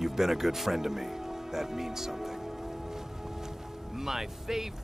You've been a good friend to me. That means something. My favorite.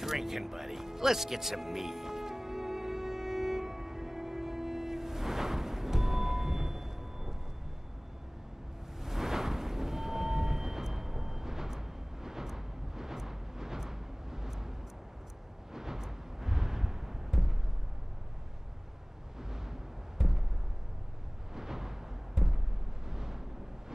Drinking, buddy. Let's get some mead.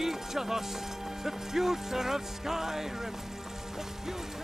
Each of us the future of Skyrim. The future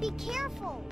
Be careful!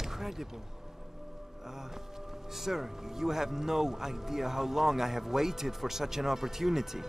Incredible. Sir, you have no idea how long I have waited for such an opportunity.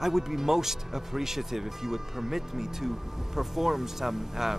I would be most appreciative if you would permit me to perform some, uh,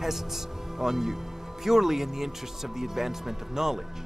tests on you, purely in the interests of the advancement of knowledge.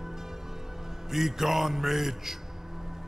Be gone, mage.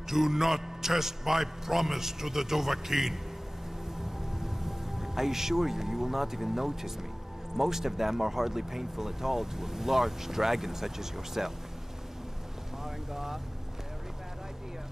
Do not test my promise to the Dovahkiin. I assure you, you will not even notice me. Most of them are hardly painful at all to a large dragon such as yourself. Farengar, very bad idea.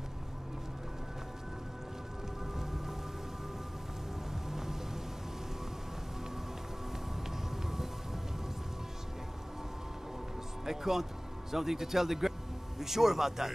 I can't. Something to tell the gra- You sure about that?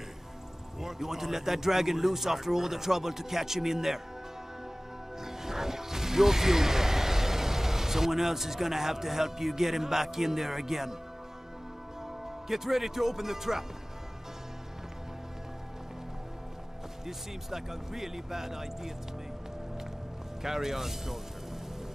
What You want to let that dragon loose after all the trouble to catch him in there? You're feeling it. Someone else is gonna have to help you get him back in there again. Get ready to open the trap. This seems like a really bad idea to me. Carry on, soldier.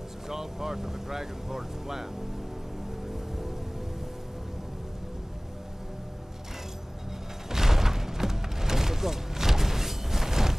This is all part of the Dragonborn's plan.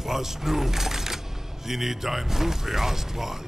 Was nu? Sie nicht dein Rufe Astval.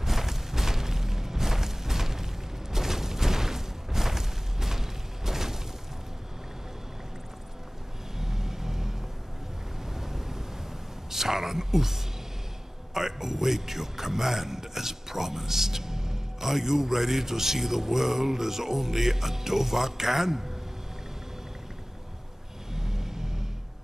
Are you ready to see the world as only a Dova can?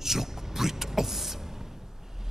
Zuk Brit Oth.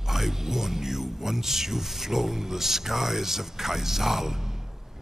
I warn you, once you've flown the skies of Keizaal,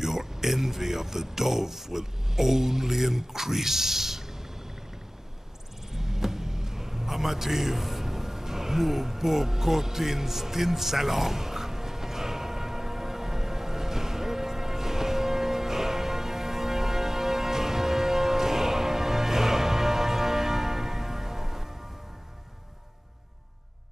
your envy of the Dove will only increase. Amativ, mu bokotin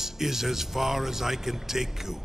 This is as far as I can take you.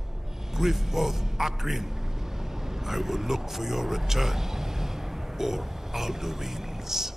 Griffboth Akrin. I will look for your return. Or Alduin's.